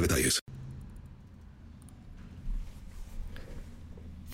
detalles.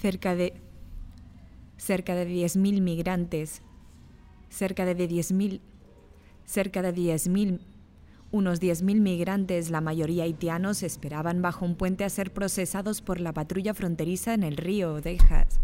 Cerca de cerca de 10.000 migrantes, cerca de 10.000 cerca de 10.000 unos 10.000 migrantes, la mayoría haitianos, esperaban bajo un puente a ser procesados por la patrulla fronteriza en el río Texas.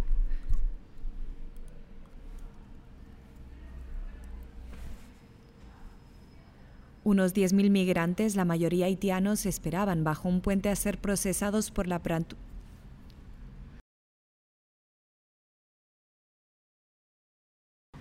Unos 10.000 migrantes, la mayoría haitianos, esperaban bajo un puente a ser procesados por la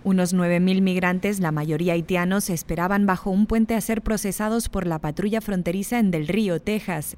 Unos 9.000 migrantes, la mayoría haitianos, esperaban bajo un puente a ser procesados por la patrulla fronteriza en Del Río, Texas,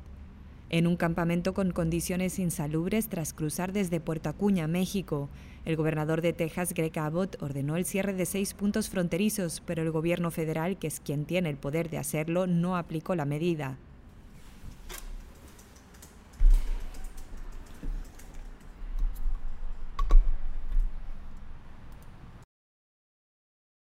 en un campamento con condiciones insalubres tras cruzar desde Puerto Acuña, México. El gobernador de Texas, Greg Abbott, ordenó el cierre de seis puntos fronterizos, pero el gobierno federal, que es quien tiene el poder de hacerlo, no aplicó la medida.